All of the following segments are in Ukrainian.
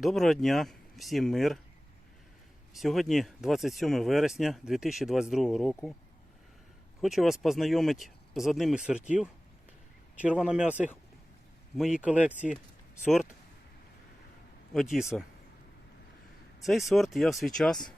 Доброго дня, всім мир. Сьогодні 27 вересня 2022 року. Хочу вас познайомити з одним із сортів червоном'ясих в моїй колекції сорт Одіса. Цей сорт я в свій час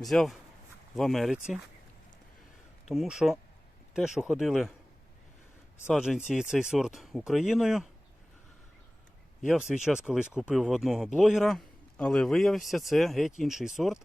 взяв в Америці, тому що те, що ходили саджанці і цей сорт Україною, я в свій час колись купив в одного блогера, але виявився це геть інший сорт.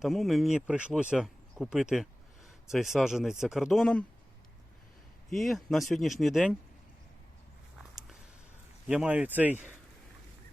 Тому мені прийшлося купити цей саджанець за кордоном. І на сьогоднішній день я маю цей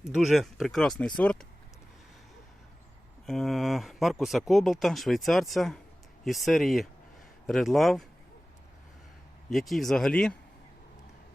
дуже прекрасний сорт е, Маркуса Кобалта, швейцарця із серії Red Love, який взагалі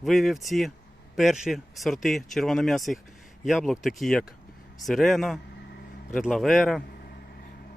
вивів ці перші сорти червоном'ясих яблук, такі як Сирена, Редлавера,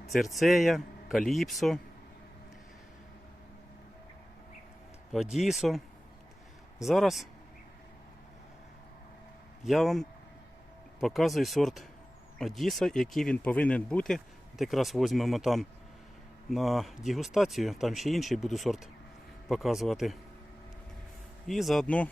Церцея, Каліпсо, Одісо. Зараз я вам показую сорт Одісо, який він повинен бути. Якраз візьмемо там на дегустацію, там ще інший буду сорт показувати. І заодно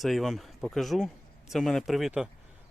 цей вам покажу. Це в мене привито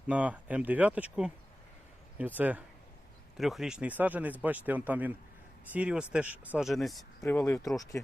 на М9. І це трьохрічний саджанець. Бачите, он там він Сіріус теж саджанець привалив трошки.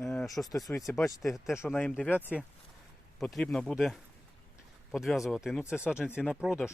Е, Що стосується, бачите, те, що на М9 потрібно буде подв'язувати. Ну, це саджанці на продаж.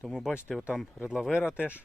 Тому бачите, там редлавера теж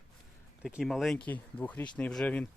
такий маленький, двохрічний вже він.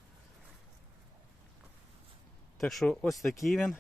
Так що ось такий він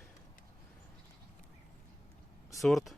сорт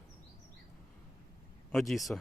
Одіса.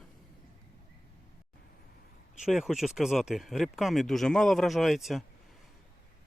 Що я хочу сказати? Грибками дуже мало вражається.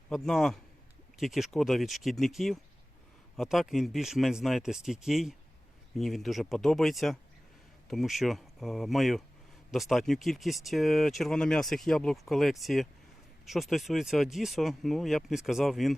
Одна тільки шкода від шкідників. А так він більш-менш, знаєте, стійкий. Мені він дуже подобається, тому що е, маю достатню кількість е, червоном'ясих яблук в колекції. Що стосується Одісо, ну я б не сказав, він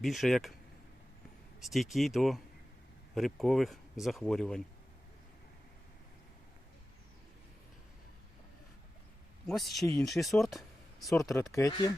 більше як стійкий до грибкових захворювань. Ось ще інший сорт. Сорт Редкеті.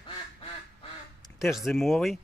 Теж зимовий.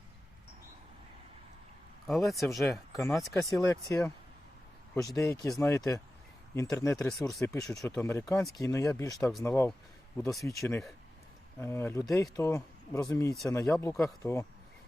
Але це вже канадська селекція. Хоч деякі, знаєте, інтернет-ресурси пишуть, що це американський, але я більш так знавав у досвідчених е, людей, хто розуміється на яблуках, то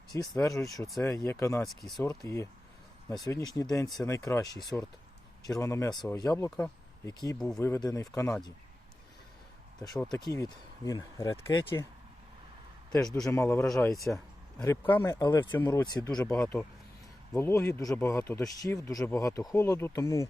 всі стверджують, що це є канадський сорт. І на сьогоднішній день це найкращий сорт червономесового яблука, який був виведений в Канаді. Так що такий від він Cat. Теж дуже мало вражається грибками, але в цьому році дуже багато вологі, дуже багато дощів, дуже багато холоду, тому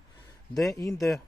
де-інде,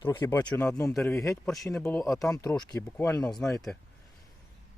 трохи бачу на одному дереві геть парші не було, а там трошки, буквально, знаєте,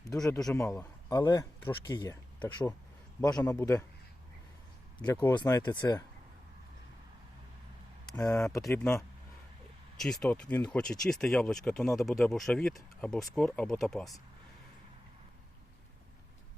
дуже-дуже мало. Але трошки є. Так що бажано буде для кого, знаєте, це е, потрібно чисто, от він хоче чисте яблучко, то треба буде або шавіт, або скор, або тапас.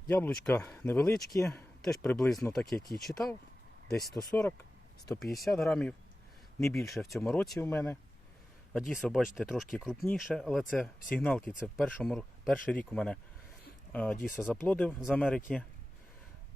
Яблучка невеличкі, теж приблизно так, як і читав, десь 140-150 грамів. Не більше в цьому році у мене. Одісо, бачите, трошки крупніше, але це сигналки. Це в першому, перший рік у мене Одісо заплодив з Америки.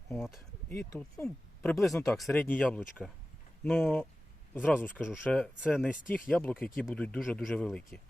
От. І тут ну, приблизно так, середні яблучка. Ну, зразу скажу, що це не з тих яблук, які будуть дуже-дуже великі.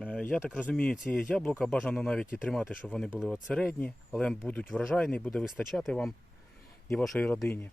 Е, Я так розумію, ці яблука бажано навіть і тримати, щоб вони були от середні, але будуть врожайні, буде вистачати вам і вашій родині.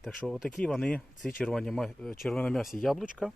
Так що отакі вони, ці е, червоном'ясі яблучка.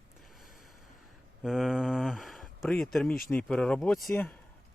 Е, При термічній переробці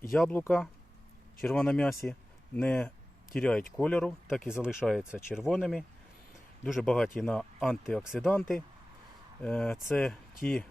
яблука червоном'ясі не тіряють кольору, так і залишаються червоними. Дуже багаті на антиоксиданти. Е, Це ті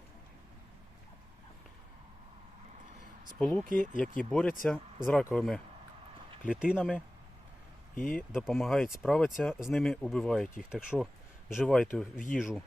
сполуки, які борються з раковими клітинами і допомагають справитися з ними, убивають їх. Так що вживайте в їжу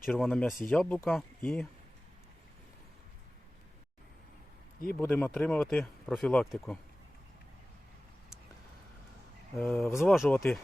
червоном'ясі яблука і, і будемо отримувати профілактику. Е, Взважувати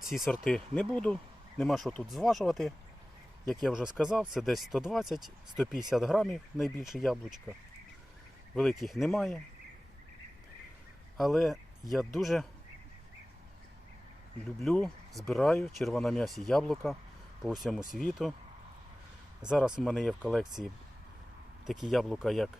ці сорти не буду, нема що тут зважувати. як я вже сказав, це десь 120-150 грамів найбільше яблучка. Великих немає. Але я дуже люблю, збираю червоном'ясі яблука по всьому світу. Зараз у мене є в колекції такі яблука, як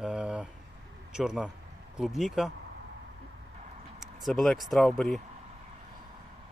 е, чорна клубніка, це Black Strawberry.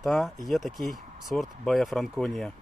Та є такий сорт Baya Franconia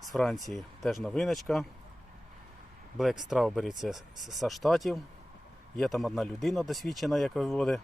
з Франції. Теж новиночка. Black Strawberry це з з Штатів. Є там одна людина досвідчена, яка виводить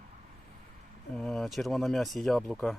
е, червоном'ясі яблука.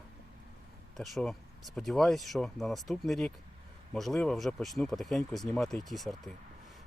Так що сподіваюсь, що на наступний рік, можливо, вже почну потихеньку знімати і ті сорти.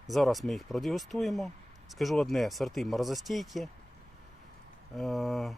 Зараз ми їх продегустуємо. Скажу одне, сорти морозостійкі. Е,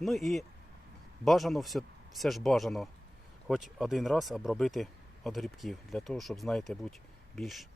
ну і бажано все, все ж бажано хоч один раз обробити від грибків, для того, щоб, знаєте, бути більш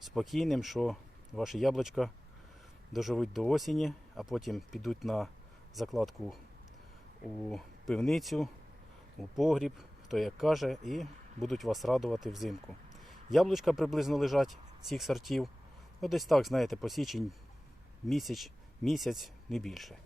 спокійним, що ваші яблучка доживуть до осені, а потім підуть на закладку у пивницю, у погріб, хто як каже, і будуть вас радувати взимку. Яблучка приблизно лежать цих сортів. Ну, десь так, знаєте, по січень місяць, місяць, не більше.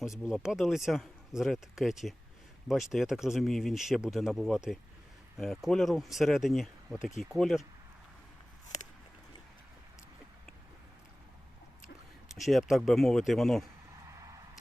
Ось була падалиця з Red Кеті. Бачите, я так розумію, він ще буде набувати е, кольору всередині. Отакий колір. Ще я б так би мовити, воно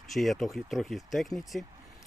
ще є трохи, в техніці,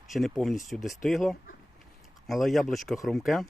ще не повністю достигло. Але яблучко хрумке,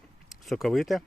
соковите.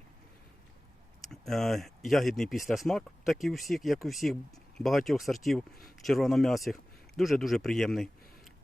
Е, Ягідний післясмак, такий у всіх, як у всіх багатьох сортів червоном'ясих. Дуже-дуже приємний.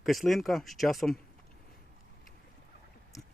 Кислинка з часом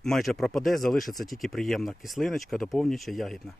майже пропаде, залишиться тільки приємна кислиночка, доповнююча ягідна.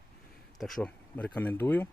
Так що рекомендую.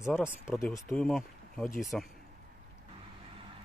Зараз продегустуємо Одіса.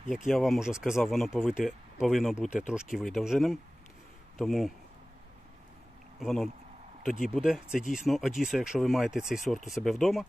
Як я вам уже сказав, воно повити- повинно бути трошки видовженим. Тому воно тоді буде. Це дійсно Одіса, якщо ви маєте цей сорт у себе вдома.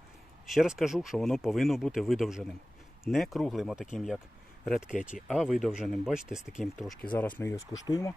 Ще раз кажу, що воно повинно бути видовженим. Не круглим, отаким, як Catty, а видовженим. Бачите, з таким трошки. Зараз ми його скуштуємо.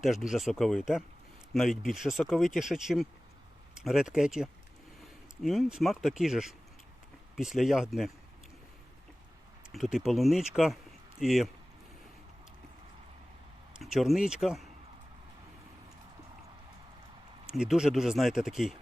Теж дуже соковите. Навіть більше соковитіше, ніж Red Catty. Смак такий же ж. Після ягодне. Тут і полуничка, і чорничка. І дуже-дуже, знаєте, такий,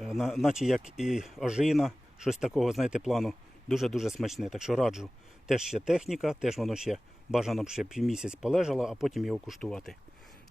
е, наче як і ожина, щось такого, знаєте, плану. Дуже-дуже смачне. Так що раджу. Теж ще техніка, теж воно ще бажано б ще місяць полежало, а потім його куштувати.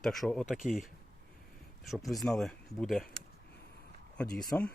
Так що отакий, щоб ви знали, буде Одісом.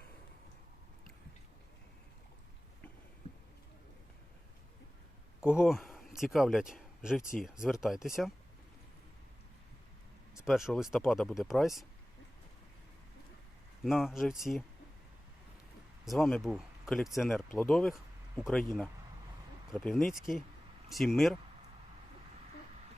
Кого цікавлять живці, звертайтеся. З 1 листопада буде прайс на живці. З вами був колекціонер плодових Україна Крапівницький. Всім мир.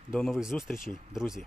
До нових зустрічей, друзі!